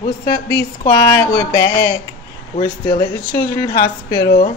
What's up, B Squad? We're back. We're still at the Children's Hospital.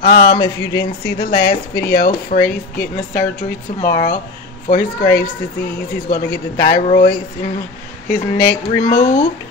Um, if you didn't see the last video, Freddie's getting a surgery tomorrow for his Graves' disease. He's going to get the thyroids in his neck removed.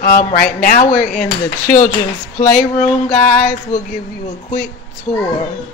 Um, right now we're in the children's playroom, guys. We'll give you a quick tour.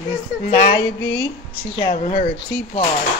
This is Naya B. She's having her tea party.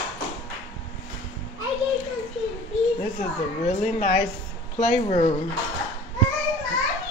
I get to see the bees. This is a really nice playroom. Mom,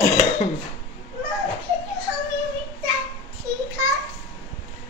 can you help me with that teacups?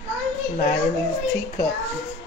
Mom, can you Naya needs teacups.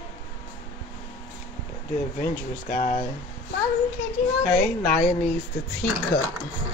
The Avengers guy. them? Mom, can you help Okay, Naya needs the teacups.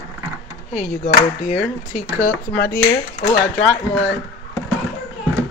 Here you go, dear. Teacups, my dear. Oh, I dropped one. Okay.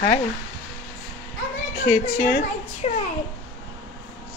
Hey. I'm gonna go Kitchen. put it on my tray.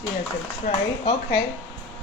She has a tray. Okay.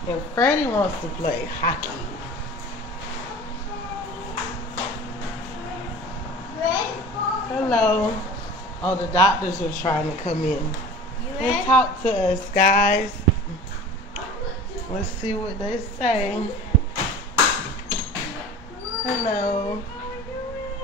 And Freddie wants to play hockey. Hello. Oh, the doctors are trying to come in. And talk to us, guys. Let's see what they say. Hello.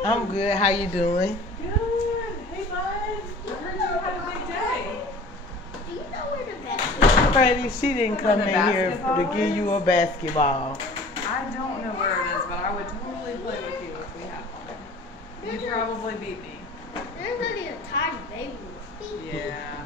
I'm good. How you doing? Good. Hey, bud. I heard you had a big day. Do you know where the best Freddie, she didn't come in here basketball to give you a basketball. I don't know where it is, but I would totally play with you if we had one. You'd probably beat me. There's only a tiny baby. Yeah.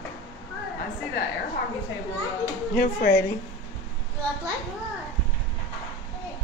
I see that air hockey table though. Here, Freddie. Do I play?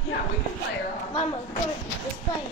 Yeah, we can play air hockey. Mama, come on, let's play.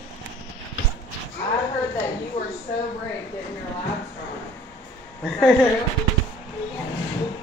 I heard that you were so brave getting your lab strong. Is that true?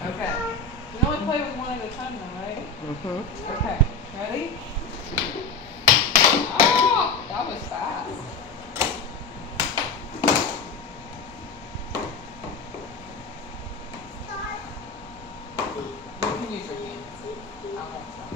Okay. We only play with one at a time though, right? Mm-hmm. Okay. Ready? Oh, that was fast. You can use your hands. I won't try.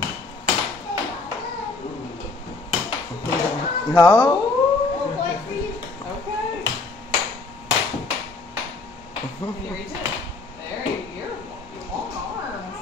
No? One point for you. Okay. Can you reach it? There you go. Your long arms.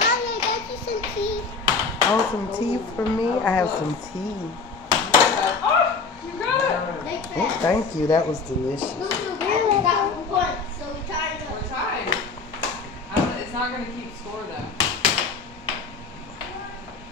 Mommy, I got you some tea. Some tea for me? I have some tea. Oh, you got thank you. That was delicious. It's not going to keep score though.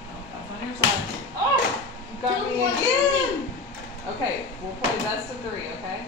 Oh, that's on your side. Oh, you got me again. Okay, we'll play best of three, okay?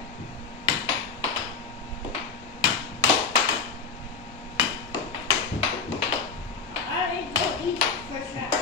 Alright, go eat first round.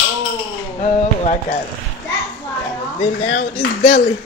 Oh. Oh, I got it. That's why, y'all. Been down with this belly.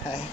Okay.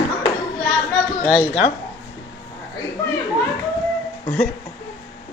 I'm doing without number. There you go. Are you playing blindfolded?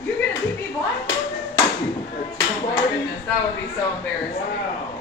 You're going to beat me blindfolded? Oh my goodness, that would be so embarrassing.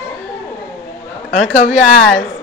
Oh, that Uncover your eyes.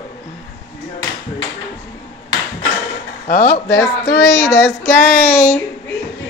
Oh, that's three. That's game. You beat me.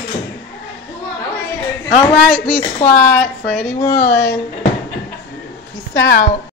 Who want to That was play a it? good game. All right, B Squad. Freddie won. Peace out.